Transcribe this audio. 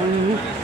Mm-hmm.